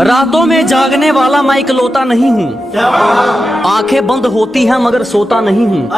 रातों में जागने वाला मैं इकलौता नहीं हूँ। आँखें बंद होती हैं, मगर सोता नहीं हूँ।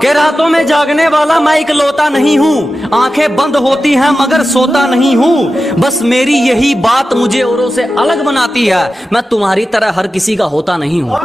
के रातों में जागने वाला मैं इकलौता नहीं हूँ। आँखें बंद होती हैं, मगर सोता नहीं हूँ। बस मेरी यही बात मुझे औरों से अलग बनाती है। मैं तुम्हारी तरह हर किसी का होता नहीं हूँ।